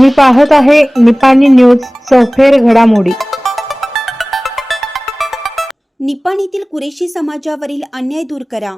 तुम्ही पाहत आहे निपाणी न्यूज चौफेर घडामोडी. निपाणीतील कुरेशी समाजावरील अन्याय दूर करा.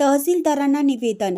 तहसीलदारांना निवेदन.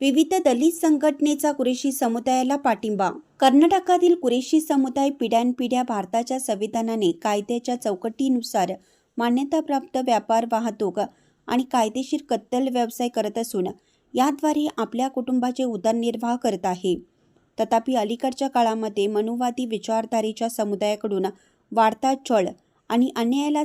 विविध दलित संघटनेचा कुरेशी समुदायाला पाठिंबा. कर्नाटकातील कुरेशी समुदाय पिढ्यानपिढ्या भारताच्या संविधानाने कायद्याच्या चौकटीनुसार मान्यताप्राप्त व्यापार वाहतूक आणि कायदेशीर कत्तल व्यवसाय करत असून याद्वारे आपल्या कुटुंबाचे उदरनिर्वाह करत आहे. तथापि अलीकडच्या काळामध्ये मनुवादी विचारधारेच्या समुदायाकडून वाढता छळ आणि अन्यायाला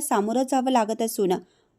सामोरं जावं लागत असून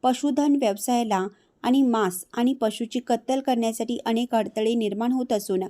पशुधन व्यवसायाला आणि मांस आणि पशुची कत्तल करण्यासाठी अनेक अडथळे निर्माण होत असून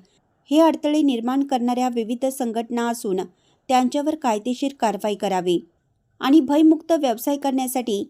हे अडथळे निर्माण करणाऱ्या विविध संघटना असून त्यांच्यावर कायदेशीर कारवाई करावी आणि भयमुक्त व्यवसाय करण्यासाठी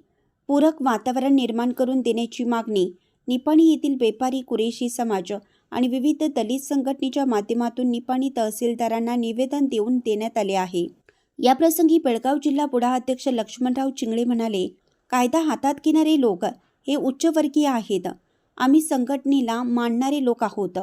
पूरक वातावरण निर्माण करून देण्याची मागणी निपाणी येथील व्यापारी कुरेशी समाज आणि विविध दलित संघटनेच्या माध्यमातून निपाणी तहसीलदारांना निवेदन देऊन देण्यात आले आहे. याप्रसंगी बेळगाव जिल्हा बुडा अध्यक्ष लक्ष्मणराव चिंगळे म्हणाले कायदा हातात घेणारे लोक हे उच्चवर्गीय आहेत. आम्ही संघटनेला मानणारे लोक आहोत.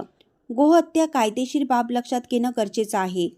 गोहत्या कायदेशीर बाब लक्षात घेणं गरजेचं आहे.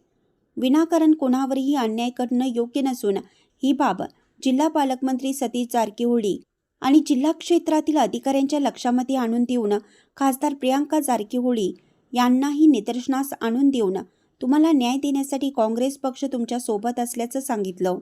विनाकारण कोणावरही अन्याय करणं योग्य नसून ही बाब जिल्हा पालकमंत्री सतीश जारकिहोळी आणि जिल्हा क्षेत्रातील अधिकाऱ्यांच्या लक्षामध्ये आणून देऊन खासदार प्रियांका जारकीहोळी यांनाही निदर्शनास आणून देऊन तुम्हाला न्याय देण्यासाठी काँग्रेस पक्ष तुमच्यासोबत असल्याचं सांगितलं.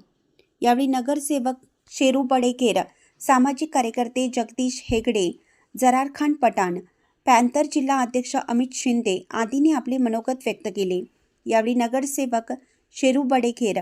यावेळी नगरसेवक शेरू बडेखेर सामाजिक कार्यकर्ते जगदीश हेगडे जरार खान पठाण पॅन्थर जिल्हा अध्यक्ष अमित शिंदे आदींनी आपले मनोगत व्यक्त केले. यावेळी नगरसेवक शेरू बडेखेर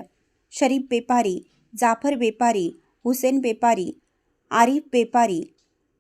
शरीफ बेपारी जाफर बेपारी हुसेन बेपारी आरिफ बेपारी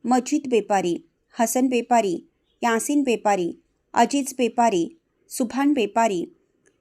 मजिद बेपारी हसन बेपारी यासिन बेपारी अजीज बेपारी सुभान बेपारी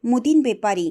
मुदीन बेपारी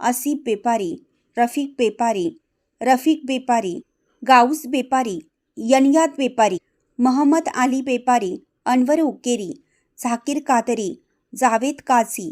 असीफ बेपारी रफीक बेपारी रफीक बेपारी गाऊस बेपारी यनयात बेपारी महम्मद अली बेपारी अनवर उकेरी झाकीर कादरी जावेद काझी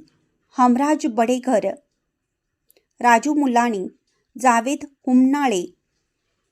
हमराज बडेघर राजू मुलाणी जावेद हुमनाळे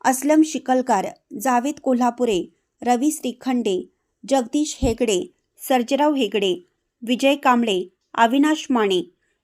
असलम शिकलकार जावेद कोल्हापुरे रवी श्रीखंडे जगदीश हेगडे सर्जराव हेगडे विजय कांबळे अविनाश माने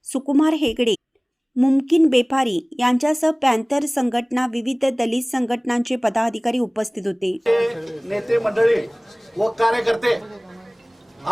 सुकुमार हेगडे मुमकिन बेपारी यांच्यासह पॅन्थर संघटना विविध दलित संघटनांचे पदाधिकारी उपस्थित होते. नेते मंडळी व कार्यकर्ते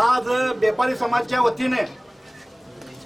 आज बेपारी समाजच्या वतीने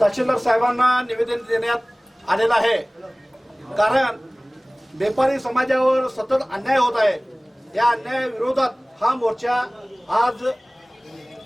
तहसीलदार साहेबांना निवेदन देण्यात आलेलं आहे. कारण व्यापारी समाजावर सतत अन्याय होत आहे. या अन्याया विरोधात हा मोर्चा आज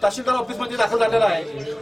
तहसीलदार ऑफिसमध्ये दाखल झालेला आहे.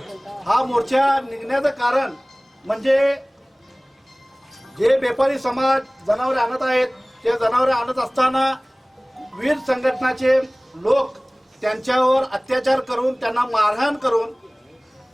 हा मोर्चा निघण्याचं कारण म्हणजे जे व्यापारी समाज जनावरे आणत आहेत ते जनावरे आणत असताना विविध संघटनाचे लोक त्यांच्यावर अत्याचार करून त्यांना मारहाण करून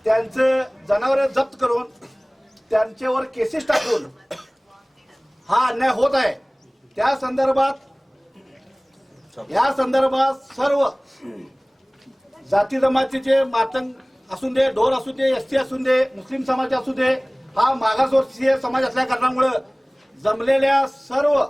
त्यांचं जनावरे जप्त करून त्यांच्यावर केसेस टाकून हा अन्याय होत आहे. त्या संदर्भात या संदर्भात सर्व जाती जमातीचे मातंग असून दे ढोर असू दे एस टी असून दे मुस्लिम समाज असू दे हा मागासवर्गीय समाज असल्या कारणामुळं जमलेल्या सर्व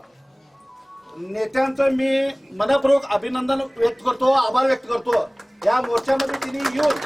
नेत्यांचं मी मनपूर्वक अभिनंदन व्यक्त करतो आभार व्यक्त करतो. या मोर्चामध्ये तिने येऊन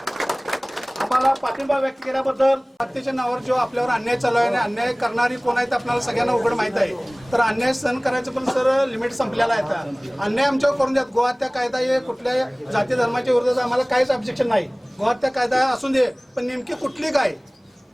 आम्हाला पाठिंबा व्यक्त केल्याबद्दल हत्येच्या नावावर जो आपल्यावर अन्याय चालू आहे आणि अन्याय करणारी कोण आहे ते आपल्याला सगळ्यांना उघड माहीत आहे. तर अन्याय सहन करायचं पण सर लिमिट संपलेला आहे अन्याय आमच्यावर करून द्यात. गोहत्या कायदा हे कुठल्या जाती धर्माच्या विरोधात आम्हाला काहीच ऑब्जेक्शन नाही. गोहत्या कायदा असून दे पण नेमकी कुठली काय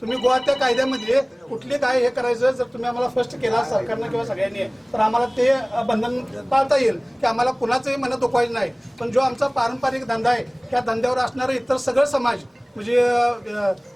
तुम्ही गोहत्या कायद्यामध्ये कुठली काय हे करायचं जर तुम्ही आम्हाला फर्स्ट केला सरकारनं किंवा सगळ्यांनी तर आम्हाला ते बंधन पाळता येईल. की आम्हाला कुणाचंही मन दुखवायचं नाही. पण जो आमचा पारंपरिक धंदा आहे त्या धंद्यावर असणारं इतर सगळं समाज म्हणजे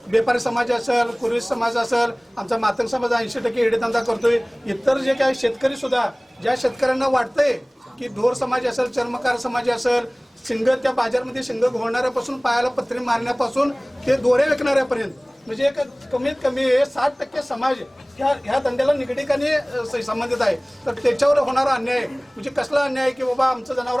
व्यापारी समाज असेल कुरी समाज असेल आमचा मातंग समाज ऐंशी टक्के हिडे धंदा करतोय. इतर जे काही शेतकरी सुद्धा ज्या शेतकऱ्यांना वाटतंय की ढोर समाज असेल चर्मकार समाज असेल शिंग त्या बाजारमध्ये शिंग घोळणाऱ्यापासून पायाला पत्री मारण्यापासून ते दोरे विकणाऱ्यापर्यंत. म्हणजे एक कमीत कमी साठ टक्के समाज ह्या ह्या धंद्याला निगडीकाने स- संबंधित आहे. तर त्याच्यावर होणारा अन्याय म्हणजे कसला अन्याय आहे की बाबा आमचं जनावर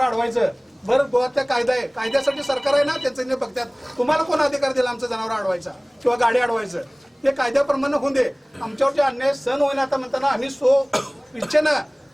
अडवायचं? बरं गोवातल्या कायदा आहे. कायद्यासाठी सरकार आहे ना त्यांचं नाही बघतात. तुम्हाला कोण अधिकार दिला आमचं जनावर अडवायचा? किंवा गाडी अडवायचं? ते कायद्याप्रमाणे होऊन दे. आमच्यावर जे अन्याय सहन होईना आता म्हणताना आम्ही सो इच्छेनं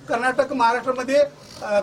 कर्नाटक महाराष्ट्रामध्ये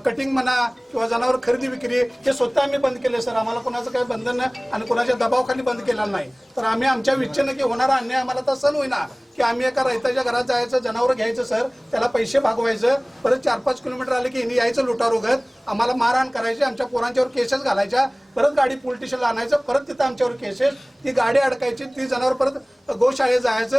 कटिंग म्हणा किंवा जनावर खरेदी विक्री हे स्वतः आम्ही बंद केले सर. आम्हाला कोणाचं काही बंधन नाही आणि कोणाच्या दबावाखाली बंद केला नाही. तर आम्ही आमच्या इच्छेनं की होणारा अन्याय आम्हाला तर सण होईना की आम्ही एका रायताच्या घरात जायचं जनावर घ्यायचं सर. त्याला पैसे भागवायचं. परत चार पाच किलोमीटर आले की हिने यायचं लुटारोगत आम्हाला मारहाण करायची आमच्या पोरांच्यावर केसेस घालायच्या. परत गाडी पोलीस स्टेशनला आणायचं. परत तिथं आमच्यावर केसेस. ती गाडी अडकायची ती जनावर परत गोशाळेत जायचं.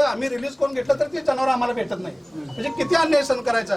आम्ही रिलीज करून घेतलं तर ती जनावर आम्हाला भेटत नाही. म्हणजे किती अन्याय सहन करायचा?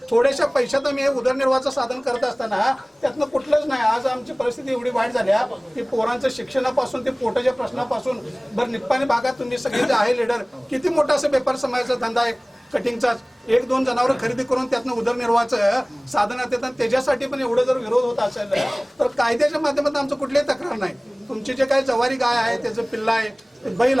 थोड्याशा पैशात आम्ही हे उदरनिर्वाहाचं साधन करत असताना त्यातनं कुठलंच नाही. आज आमची परिस्थिती एवढी वाईट झाली आहे की पोरांचं शिक्षणापासून ते पोटाच्या प्रश्नापासून बरं निप्पाणी भागात तुम्ही सगळे जे आहे लीडर किती मोठा असं व्यापार समाजाचा धंदा आहे कटिंगचाच एक दोन जनावर खरेदी करून त्यातनं उदरनिर्वाहाचं साधन येतात. आणि त्याच्यासाठी पण एवढं जर विरोध होत असेल तर कायद्याच्या माध्यमातून आमचं कुठलीही तक्रार नाही. तुमची जे काही जवारी गाय आहे त्याचं पिल्ला आहे बैल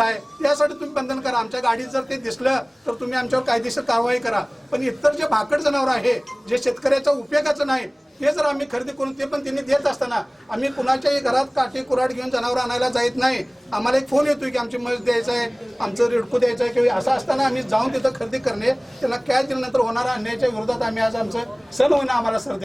आहे यासाठी तुम्ही बंधन करा. आमच्या गाडीत जर ते दिसलं तर तुम्ही आमच्यावर कायदेशीर कारवाई करा. पण इतर जे भाकड जनावर आहे जे शेतकऱ्याच्या उपयोगाचं नाही ते जर आम्ही खरेदी करून ते पण त्यांनी देत असताना आम्ही कुणाच्याही घरात काठी कुराड घेऊन जनावर आणायला जात नाही. आम्हाला एक फोन येतोय की आमची मस द्यायचं आहे आमचं रिडकू द्यायचं आहे किंवा असं असताना आम्ही जाऊन तिथं खरेदी करणे त्यांना कॅश दिल्यानंतर होणाऱ्या अन्यायाच्या विरोधात आम्ही आज आमचं सण होईना आम्हाला सर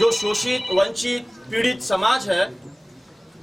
जो शोषित वंचित पीड़ित समाज है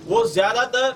वो ज्यादातर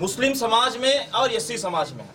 मुस्लिम समाज में और एससी समाज में है।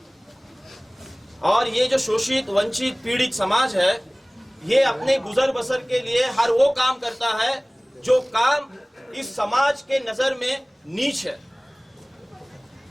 और ये जो शोषित, वंचित, पीड़ित समाज है, ये अपने गुजर बसर के लिए हर वो काम करता है जो काम इस समाज के नज़र में नीच है।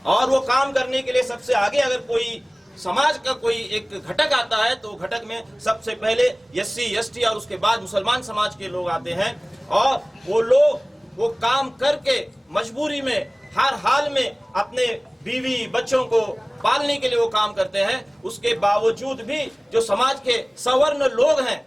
और वो काम करने के लिए सबसे आगे अगर कोई समाज का कोई एक घटक आता है तो घटक में सबसे पहले एस सी और उसके बाद मुसलमान समाज के लोग आते हैं। और वो लोग, वो काम करके मजबूरी में हर हाल में अपने बीवी बच्चों को पालने के लिए वो काम करते हैं। उसके बावजूद भी जो समाज के सवर्ण लोग हैं,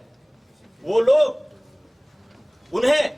वो लोग उन्हें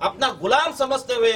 अपना गुलाम समझते हुए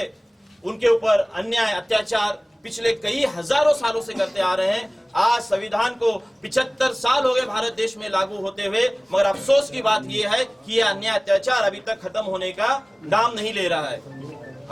उनके ऊपर अन्याय, अत्याचार पिछले कई हज़ारों सालों से करते आ रहे हैं। आज संविधान को पिछहत्तर साल हो गए भारत देश में लागू होते हुए, मगर अफसोस की बात यह है कि यह अन्याय, अत्याचार अभी तक खत्म होने का नाम नहीं ले रहा है।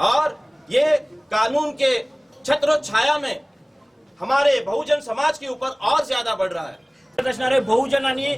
और ये कानून के छत्र छाया में हमारे बहुजन समाज के ऊपर और ज्यादा बढ़ रहा है। असणारे बहुजन आणि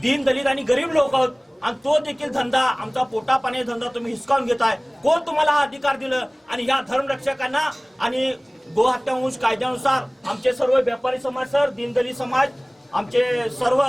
दीन दलित आणि गरीब लोक आहोत आणि तो देखील धंदा आमचा पोटा पाणी धंदा तुम्ही हिसकावून घेताय. कोण तुम्हाला हा अधिकार दिलं? आणि या धर्मरक्षकांना आणि गोहत्यावंश कायद्यानुसार आमचे सर्व व्यापारी समाज सर दीनदलित समाज आमचे सर्व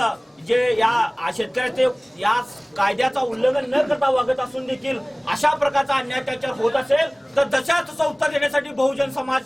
जे या शेतकऱ्याचे या कायद्याचा उल्लंघन न करता वागत असून देखील अशा प्रकारचा अन्याय त्याच्यावर होत असेल तर जशा तसं उत्तर देण्यासाठी बहुजन समाज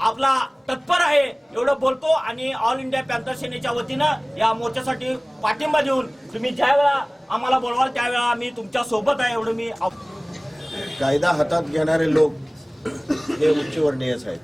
आपला तत्पर आहे एवढं बोलतो. आणि ऑल इंडिया पॅन्थर सेनेच्या वतीनं या मोर्चासाठी पाठिंबा देऊन तुम्ही ज्या वेळा आम्हाला बोलवाल त्यावेळा आम्ही तुमच्यासोबत आहे एवढं मी आप- कायदा हातात घेणारे लोक हे उच्चवर्णीयच आहेत.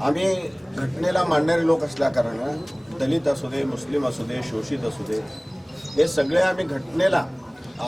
आम्ही घटनेला मांडणारे लोक असल्या कारणानं दलित असू दे मुस्लिम असू दे शोषित असू दे हे सगळे आम्ही घटनेला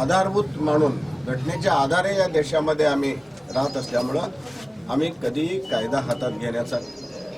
आधारभूत मानून घटनेच्या आधारे या देशामध्ये आम्ही राहत असल्यामुळं आम्ही कधीही कायदा हातात घेण्याचा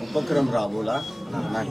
उपक्रम राबवला नाही.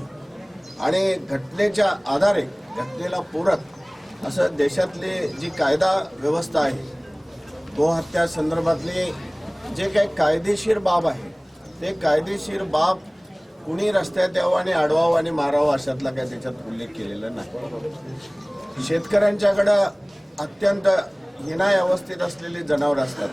आणि घटनेच्या आधारे घटनेला पूरक असं देशातली जी कायदा व्यवस्था आहे गोहत्या संदर्भातली जे काही कायदेशीर बाब आहे ते कायदेशीर बाब कुणी रस्त्यात यावं आणि अडवावं आणि मारावं अशातला काही त्याच्यात उल्लेख केलेला नाही. शेतकऱ्यांच्याकडं अत्यंत हिनाय अवस्थेत असलेली जनावरं असतात.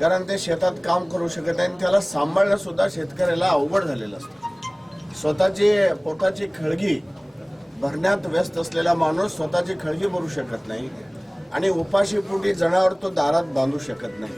कारण ते शेतात काम करू शकत नाही आणि त्याला सांभाळणं सुद्धा शेतकऱ्याला अवघड झालेलं असतं. स्वतःची पोटाची खळगी भरण्यात व्यस्त असलेला माणूस स्वतःची खळगी भरू शकत नाही आणि उपाशीपोटी जनावर तो दारात बांधू शकत नाही.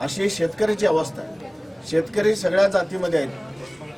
अशी शेतकऱ्याची अवस्था आहे. शेतकरी सगळ्या जातीमध्ये आहेत.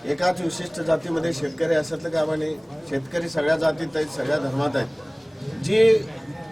एकाच विशिष्ट जातीमध्ये शेतकरी असतलं असल्याचं नाही शेतकरी सगळ्या जातीत आहेत सगळ्या धर्मात आहेत. जी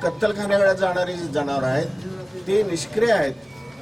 कत्तलखान्याकडे जाणारी जी जनावरं आहेत ती निष्क्रिय आहेत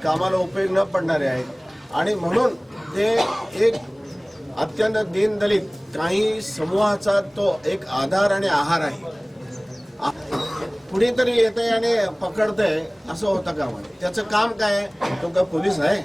कामाला उपयोग न पडणारे आहेत. आणि म्हणून ते एक अत्यंत दीनदलित काही समूहाचा तो एक आधार आणि आहार आहे. कुणीतरी कुणीतरी आहे आणि पकडतंय असं होतं का म्हणे त्याचं काम काय आहे? तो का पोलीस आहे?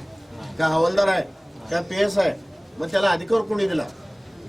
का हवालदार आहे? का पी एस आहे? मग त्याला अधिकार कोणी दिला?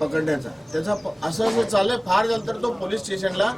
पकडण्याचा. त्याचा असं असं चाललंय फार झालं तर तो पोलीस स्टेशनला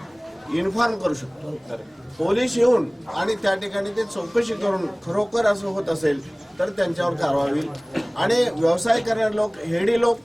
इन्फॉर्म करू शकतो. पोलीस येऊन आणि त्या ठिकाणी ते चौकशी करून खरोखर असं होत असेल तर त्यांच्यावर कारवाई होईल. आणि व्यवसाय करणारे लोक हेडी लोक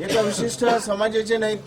एका विशिष्ट समाजाचे नाहीत.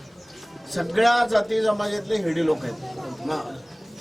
सगळ्या जाती समाजातले हेडी लोक आहेत. ना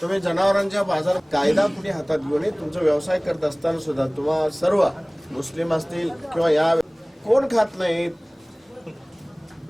तुम्ही जनावरांच्या बाजार कायदा कुणी हातात घेऊन नये. तुमचा व्यवसाय करत असताना सुद्धा तुम्हाला सर्व मुस्लिम असतील किंवा या कोण खात नाहीत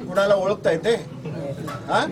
कुणाला ओळखता येते? हा?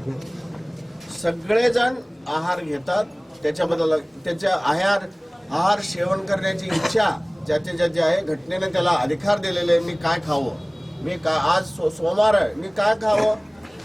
सगळेजण आहार घेतात. त्याच्याबद्दल त्याच्या आहार आहार सेवन करण्याची इच्छा ज्याचे ज्याचे आहे घटनेने त्याला अधिकार दिलेले आहे, मी काय खावं? मी का आज सो सोमवार आहे. मी काय खावं?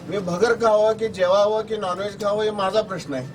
मी भगर खावं की जेवावं की नॉनव्हेज खावं? हे माझा प्रश्न आहे.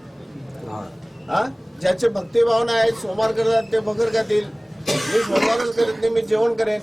हा? ज्याचे भक्तिभावना आहेत सोमवार करतात ते भगर खातील. मी सोमवारच करत नाही मी जेवण करेन.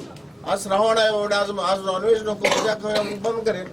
आज श्रावण आहे एवढा आज आज नॉनव्हेज नको उद्या बंद करेन.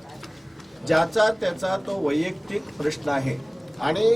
ज्याचा त्याचा तो वैयक्तिक प्रश्न आहे. आणि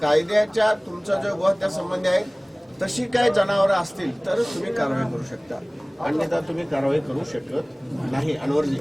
कायद्याच्या तुमचा जो गोहत्या संबंधी आहे तशी काय जनावरं असतील तर तुम्ही कारवाई करू शकता. अन्यथा तुम्ही कारवाई करू शकत नाही अनवरजी.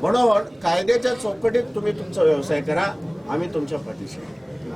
म्हणून कायद्याच्या चौकटीत तुम्ही तुमचा व्यवसाय करा आम्ही तुमच्या पाठीशी.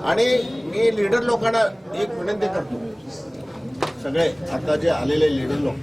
आणि मी लीडर लोकांना एक विनंती करतो. सगळे आता जे आलेले लीडर लोक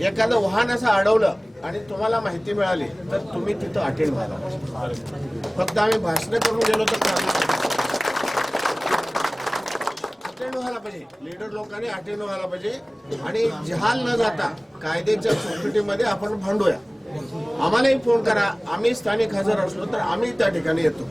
एखादं वाहन असं अडवलं आणि तुम्हाला माहिती मिळाली तर तुम्ही तिथं अटेंड व्हायला फक्त आम्ही भाषण करून गेलो तर अटेंड व्हायला पाहिजे. लीडर लोकांनी अटेंड व्हायला पाहिजे. आणि जहाल न जाता कायद्याच्या चौकटीमध्ये आपण भांडूया. आम्हालाही फोन करा. आम्ही स्थानिक हजर असलो तर आम्ही त्या ठिकाणी येतो.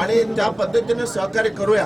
आणि त्या पद्धतीने सहकार्य करूया.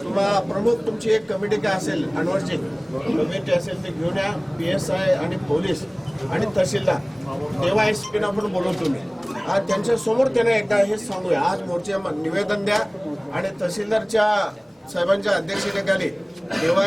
किंवा प्रमुख तुमची एक कमिटी काय असेल अनवरची कमिटी असेल ते घेऊन या पी एस आय आणि पोलीस आणि तहसीलदार. तेव्हा एस पीना आपण बोलवतो मी. आज त्यांच्यासमोर त्यांना एकदा हेच सांगूया. आज मोर्चे निवेदन द्या आणि तहसीलदारच्या साहेबांच्या अध्यक्षतेखाली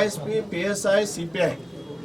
S P P S I C P I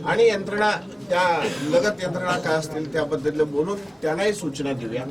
आणि यंत्रणा त्या लगत यंत्रणा काय असतील त्या पद्धतीने बोलून त्यांनाही सूचना देऊया.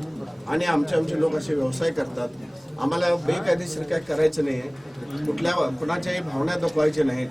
आणि आमचे आमचे लोक असे व्यवसाय करतात. आम्हाला बेकायदेशीर काय करायचं नाही आहे कुठल्या कुणाच्याही भावना दुखवायच्या नाहीत.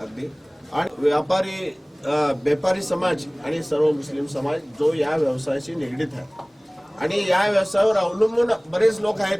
अगदी. आणि व्यापारी व्यापारी समाज आणि सर्व मुस्लिम समाज जो या व्यवसायाशी निगडीत आहे. आणि या व्यवसायावर अवलंबून बरेच लोक आहेत.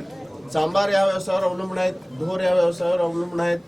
चांबार या व्यवसायावर अवलंबून आहेत. धोर या व्यवसायावर अवलंबून आहेत.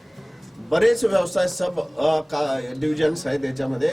बरेच व्यवसाय सब का डिव्हिजन्स आहेत याच्यामध्ये.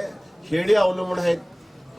हेडी अवलंबून आहेत.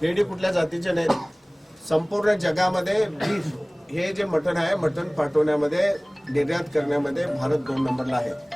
खेडी कुठल्या जातीचे नाहीत. संपूर्ण जगामध्ये बीफ हे जे मटण आहे मटण पाठवण्यामध्ये निर्यात करण्यामध्ये भारत दोन नंबरला आहे.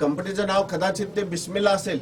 कंपनीचं नाव कदाचित ते बिस्मिला असेल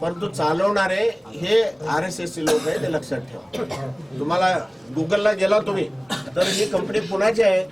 परंतु चालवणारे हे आर एस एस लोक आहे ते लक्षात ठेवा. तुम्हाला गुगलला गेला तुम्ही तर ही कंपनी पुण्याची आहे.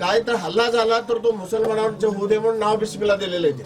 काय तर हल्ला झाला तर तो मुसलमानांचे होऊ दे म्हणून नाव बिस्मिला दिलेले ते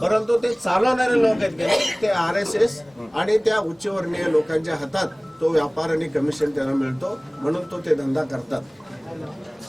परंतु ते चालवणारे लोक आहेत की ते आर एस एस आणि त्या उच्चवर्णीय लोकांच्या हातात तो व्यापार आणि कमिशन त्यांना मिळतो म्हणून तो ते धंदा करतात.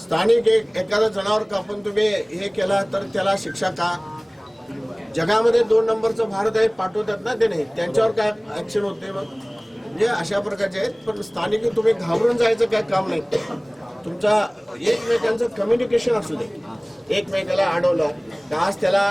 स्थानिक एक एखादा जनावर कापून तुम्ही हे केला तर त्याला शिक्षा का? जगामध्ये दोन नंबरचं भारत आहे पाठवतात ना ते नाही. त्यांच्यावर काय ऍक्शन होते मग म्हणजे अशा प्रकारचे आहेत पण स्थानिक तुम्ही घाबरून जायचं काय काम नाही. तुमचा एकमेकांचं कम्युनिकेशन असू दे. एकमेकाला अडवलं तर आज त्याला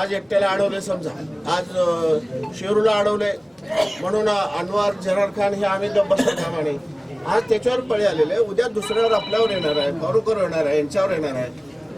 आज एकट्याला अडवले समजा. आज शेरूला अडवले म्हणून अनवार झरार खान हे आम्ही गप्प आणि आज त्याच्यावर पळी आलेले उद्या दुसऱ्यावर आपल्यावर येणार आहे फारुकर येणार आहे यांच्यावर येणार आहे.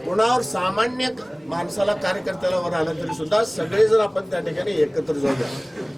कोणावर सामान्य माणसाला कार्यकर्त्याला वर आलं तरी सुद्धा सगळे जर आपण त्या ठिकाणी एकत्र जाऊया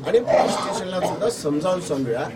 आणि पोलीस स्टेशनला सुद्धा समजावून सांगूया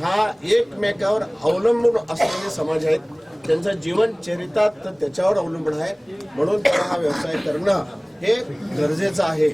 हा एकमेकावर अवलंबून असलेले समाज आहेत त्यांचं जीवन चरितात तर त्याच्यावर अवलंबून आहे म्हणून त्याला हा व्यवसाय करणं हे गरजेचं आहे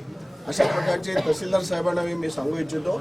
अशा प्रकारचे तहसीलदार साहेबांना मी मी सांगू इच्छितो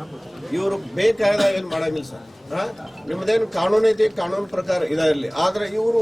ಇವರು ಬೇಕಾದ ಏನು ಮಾಡಂಗಿಲ್ಲ ಸರ್ ನಿಮ್ಮದೇನು ಕಾನೂನು ಐತಿ ಕಾನೂನು ಪ್ರಕಾರ ಇದಾಗಿರ್ಲಿ ಆದ್ರೆ ಇವರು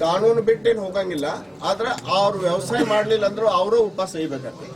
ಕಾನೂನು ಬಿಟ್ಟೇನು ಹೋಗಂಗಿಲ್ಲ ಆದ್ರೆ ಅವ್ರು ವ್ಯವಸಾಯ ಮಾಡ್ಲಿಲ್ಲ ಅಂದ್ರೂ ಅವರು ಉಪವಾಸ ಇರ್ಬೇಕಾಗ್ತದೆ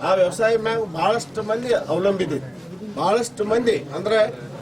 ಆ ವ್ಯವಸಾಯ ಮ್ಯಾಗ ಬಹಳಷ್ಟು ಮಂದಿ ಅವಲಂಬಿತೈತಿ ಬಹಳಷ್ಟು ಮಂದಿ ಅಂದ್ರೆ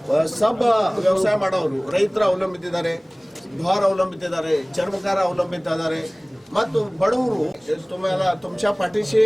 ಆ, ಸಬ್ ವ್ಯವಸಾಯ ಮಾಡೋರು ರೈತರು ಅವಲಂಬಿತಿದ್ದಾರೆ ದ್ವಾರ ಅವಲಂಬಿತಿದ್ದಾರೆ ಚರ್ಮಕಾರ ಅವಲಂಬಿತ ಇದ್ದಾರೆ ಮತ್ತು ಬಡವರು तुम्हाला तुमच्या पाठीशी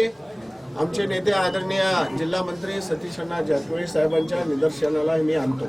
आमचे नेते आदरणीय जिल्हा मंत्री सतीश अण्णा जारकिहोळी साहेबांच्या निदर्शनाला मी आणतो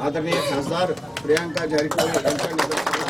आदरणीय खासदार प्रियांका जारकिहोळी यांच्या निदर्शनाला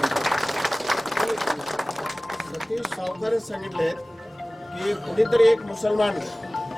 ते सावकारच सांगितले की कुणीतरी एक मुसलमान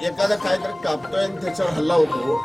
एखादा काहीतरी कापतोय आणि त्याच्यावर हल्ला होतो.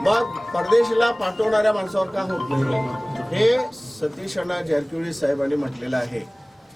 मग परदेशीला पाठवणाऱ्या माणसावर का होत नाही? हे सतीश अण्णा जारकिवळी साहेबांनी म्हटलेलं आहे.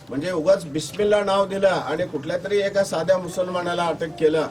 म्हणजे उगाच बिस्मिल्ला नाव दिलं आणि कुठल्या तरी एका साध्या मुसलमानाला अटक केलं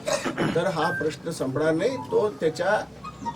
तर हा प्रश्न संपणार नाही. तो त्याच्या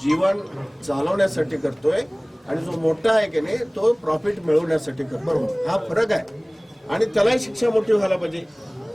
जीवन चालवण्यासाठी करतोय आणि जो मोठा आहे की नाही तो प्रॉफिट मिळवण्यासाठी करतो हा फरक आहे. आणि त्यालाही शिक्षा मोठी व्हायला पाहिजे.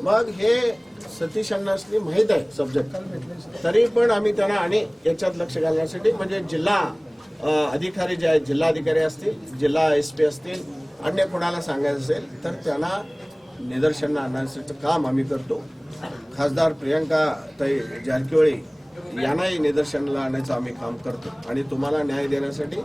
मग हे सतीश अण्णासनी माहीत आहे सब्जेक्ट तरी पण आम्ही त्यांना आणि याच्यात लक्ष घालण्यासाठी म्हणजे जिल्हा अधिकारी जे आहेत जिल्हा अधिकारी असतील जिल्हा एस पी असतील अन्य कोणाला सांगायचं असेल तर त्यांना निदर्शनं आणण्याचं काम आम्ही करतो. खासदार प्रियंका ताई जारकिहोळी यांनाही निदर्शनाला आणण्याचं आम्ही काम करतो. आणि तुम्हाला न्याय देण्यासाठी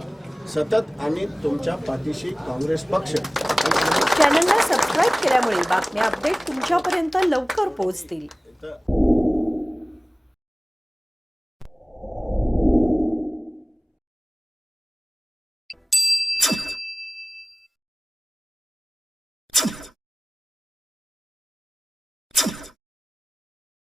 सतत आम्ही तुमच्या पाठीशी काँग्रेस पक्ष. चॅनलला सबस्क्राईब केल्यामुळे बातम्या अपडेट तुमच्यापर्यंत लवकर पोहोचतील.